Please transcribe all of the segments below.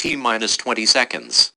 T minus 20 seconds.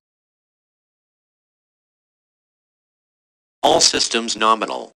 All systems nominal.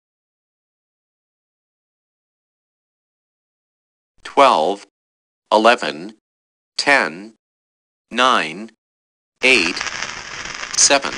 12, 11, 10, 9, 8, 7,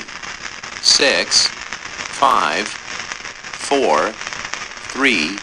6, 5, 4, 3,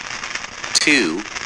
2,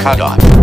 cutoff.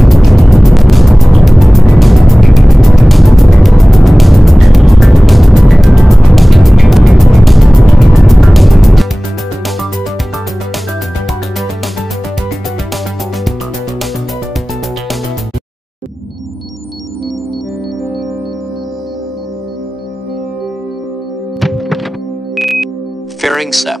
Fairing SEP.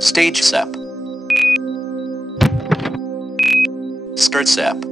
Stage SEP. Start SEP.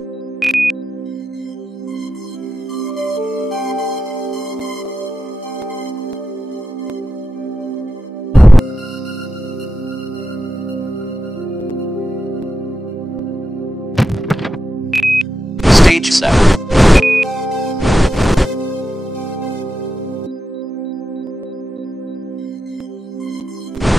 Stage SEP.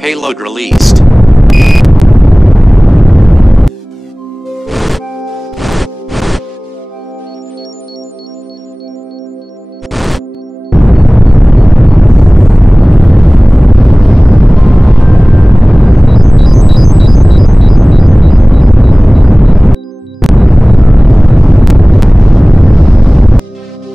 Payload released.